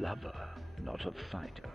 Lover, not a fighter.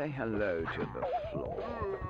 Say hello to the floor.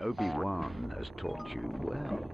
Obi-Wan has taught you well.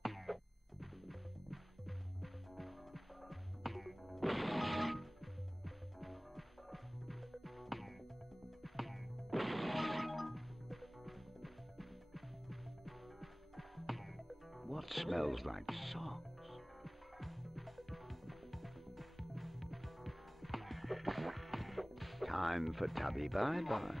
Bye Bye.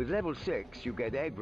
With level 6, you get egg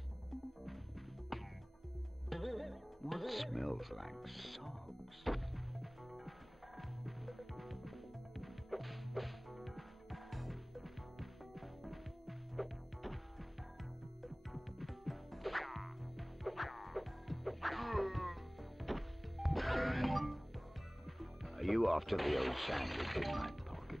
sandwich in my pocket?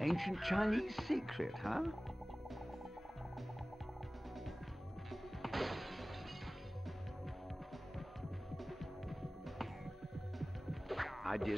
Ancient Chinese secret, huh?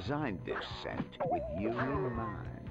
Designed this scent with you in mind.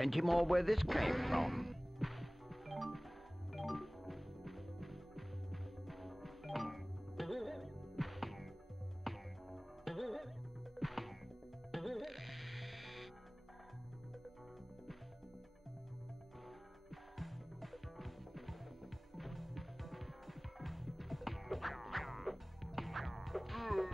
Plenty more where this came from.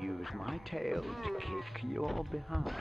Use my tail to kick your behind.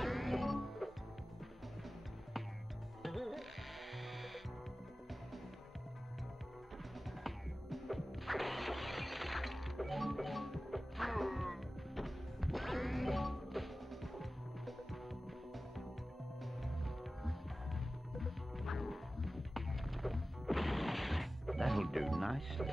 That'll do nicely.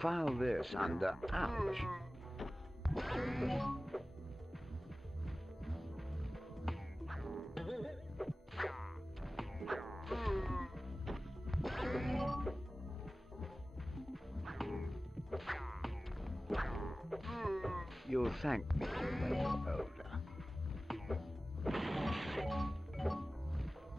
File this under ouch.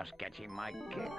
Just getting my kicks.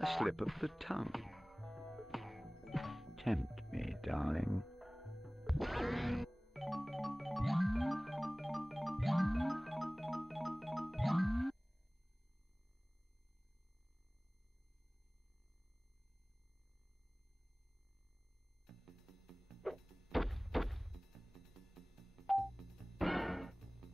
A slip of the tongue.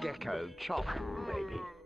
Gecko chop, baby.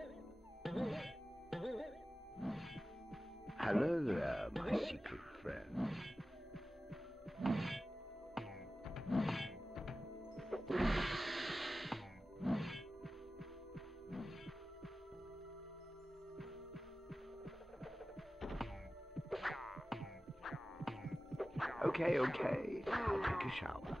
Okay, okay, I'll take a shower.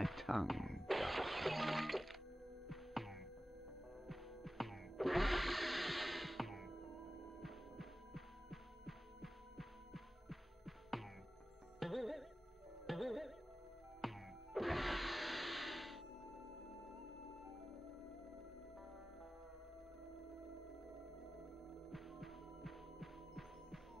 My tongue,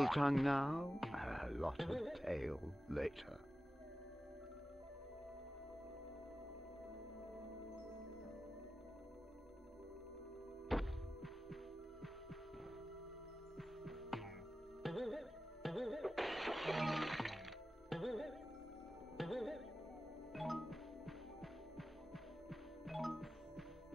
little tongue now, a lot of tail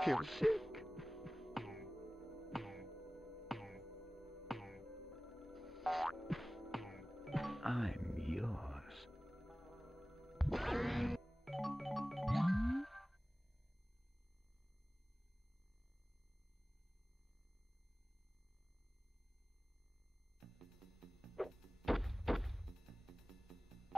I feel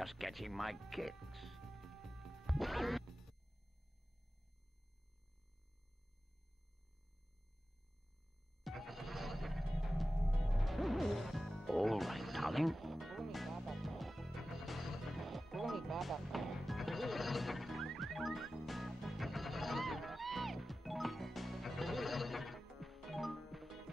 Just getting my kicks.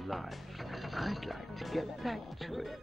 If life. I'd like to get back to it.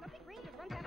Something green just runs out.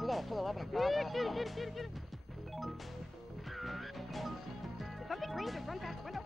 We gotta kill 11 o'clock. it, get it, get it, get it, get it. Something green just runs out the window.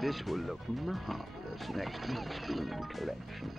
This will look marvelous to the spoon collection.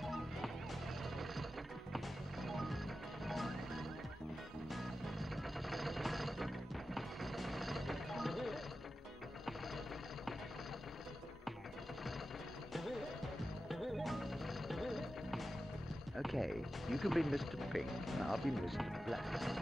Okay, you can be Mr. Pink and I'll be Mr. Black.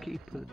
Keepers.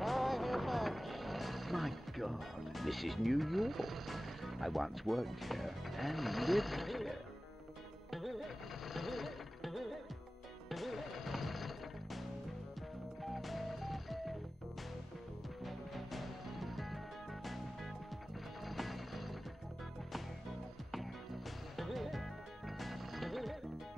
Alright. My God, this is New York. I once worked here and lived here.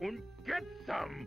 and get some!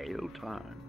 Tail time.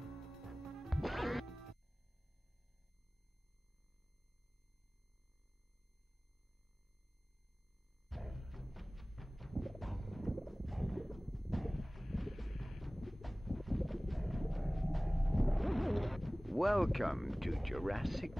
Welcome to Jurassic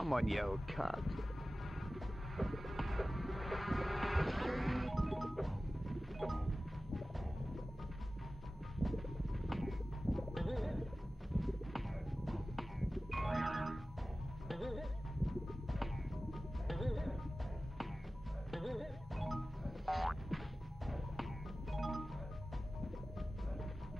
Someone yelled cut. Cut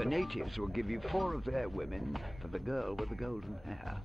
The natives will give you four of their women for the girl with the golden hair.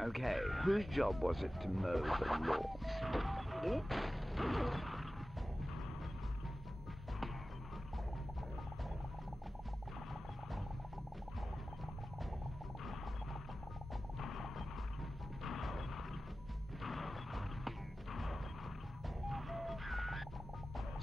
Okay, whose job was it to mow the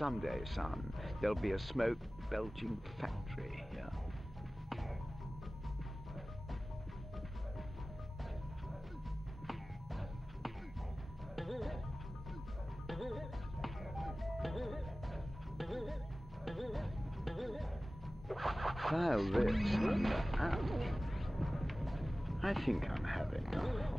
Someday, son, there'll be a smoke belching factory here.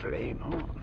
Flame on.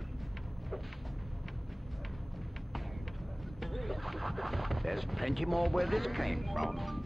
There's plenty more where this came from.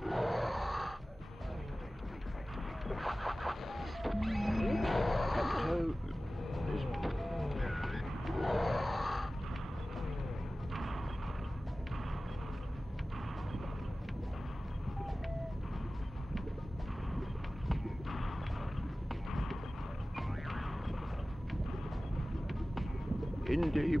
Indeed,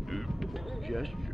gesture.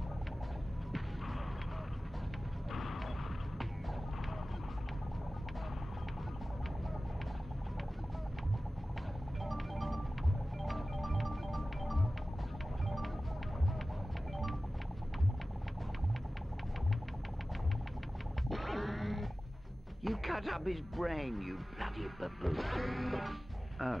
Oh,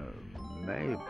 Mabel.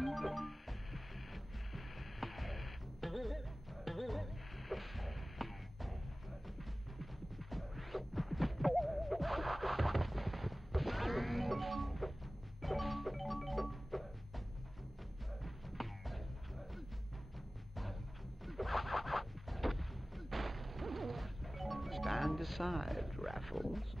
Stand aside, Raffles.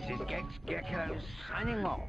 This is Gex Gecko signing off.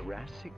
Jurassic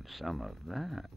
Have some of that.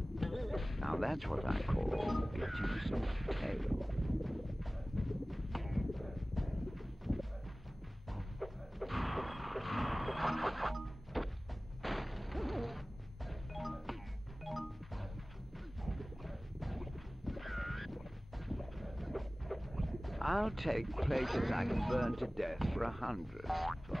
Take places I can burn to death for a hundred, Bob.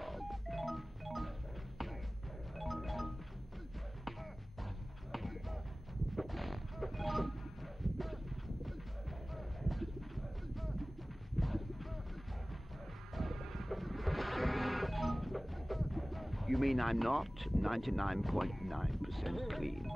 You mean I'm not 99.9% clean?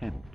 Tempt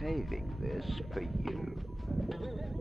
saving this for you.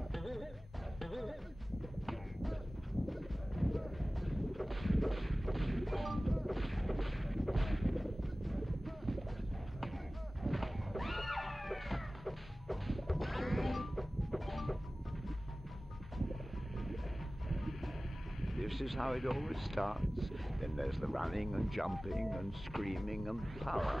This is how it always starts. Then there's the running and jumping and screaming and power.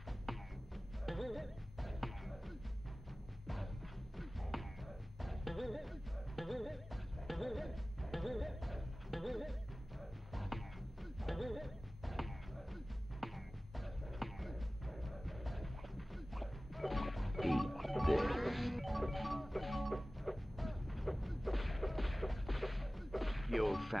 Me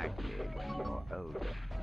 when you're older.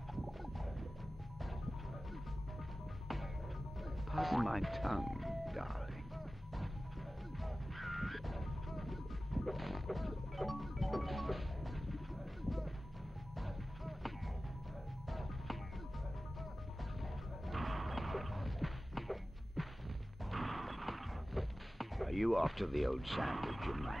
You after the old sandwich, you might?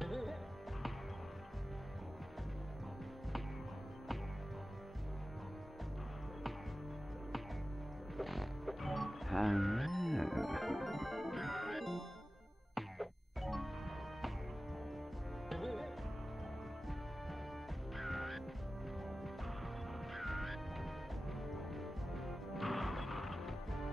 Mm-hmm.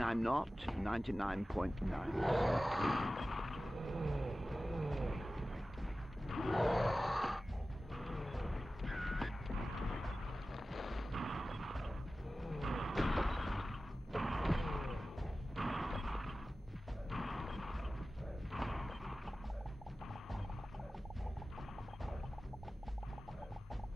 Mean I'm not. 99.9%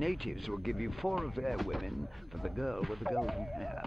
natives will give you four of their women for the girl with the golden hair.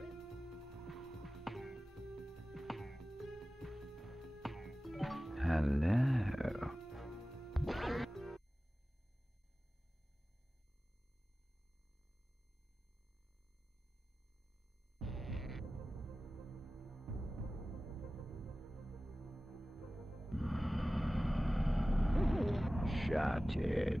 Shut it.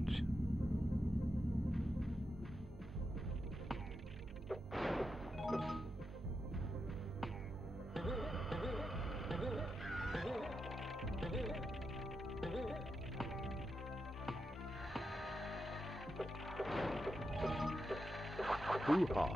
Hoo-ha.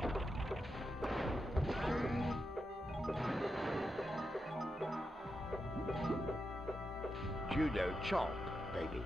Judo chop, baby.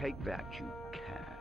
Take that, you cad.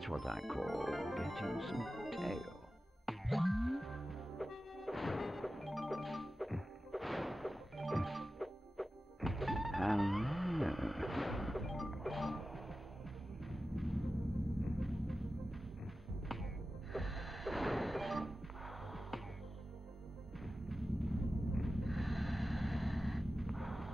That's what I call getting some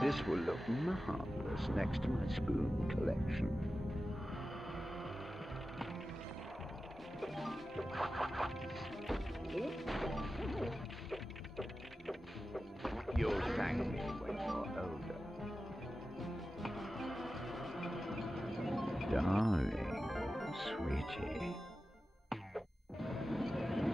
This will look marvelous next to my spoon collection.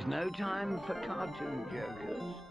Is no time for cartoon jokers.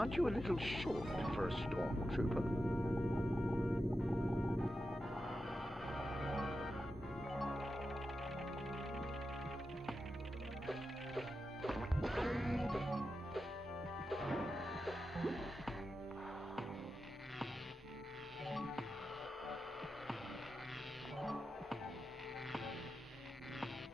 Aren't you a little short for a stormtrooper?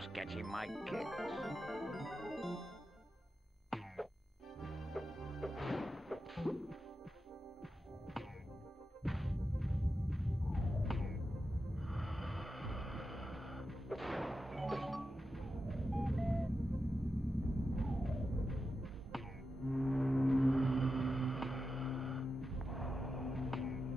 Just getting my kicks.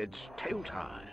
It's tail time.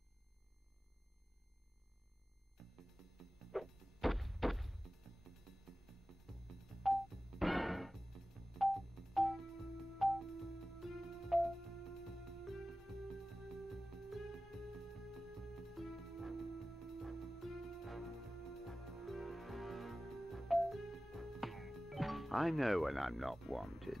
I know when I'm not wanted.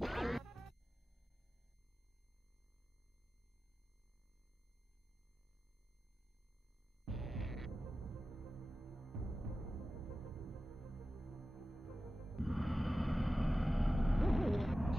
Has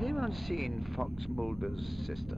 anyone seen Fox Mulder's sister?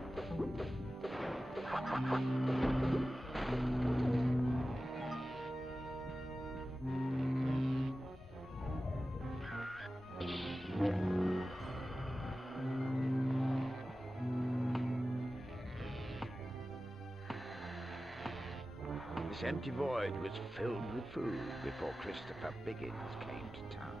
Void was filled with food before Christopher Biggins came to town.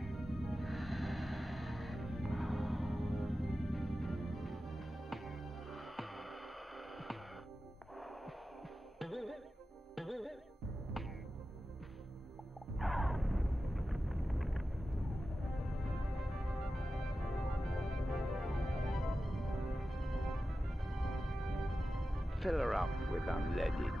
Fill her up with unleaded,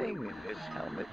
thing in this helmet.